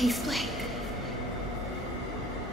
Please, Blake.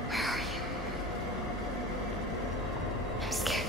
Where are you? I'm scared.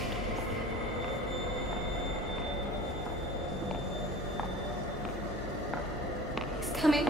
He's coming.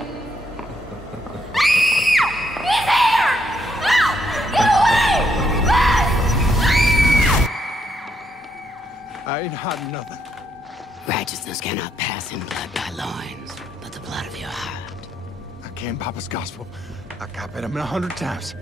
He's here! No! Get away! I ain't had nothing. Righteousness cannot pass in blood by loins, I came Papa's gospel. I copied him a hundred times.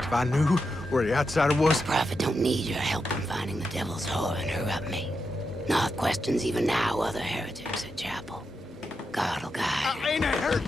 If I knew where the outsider was, The Prophet don't need your help in finding the devil's whore and her up me. Not questions even now other heretics at chapel. God will guide. I ain't a hurt.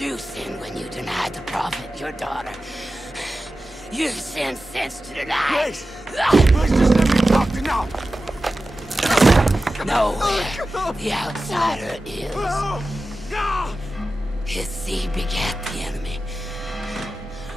You sinned when you denied the prophet, your daughter. You've sinned since to deny. Please, please just let me talk to now. Nowhere the outsider is. Oh, no! His seed begat the enemy.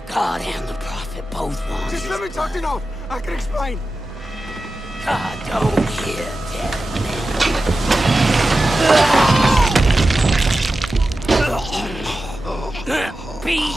God and the prophet both want Just let me talk to now. I can explain. God don't hear dead men. Be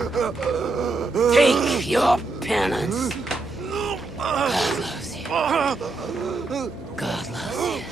Take your penance. God loves you. God loves you.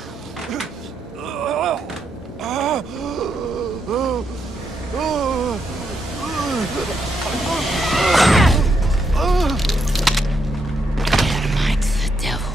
Adamite's the devil.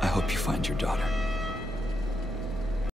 I hope you find your daughter.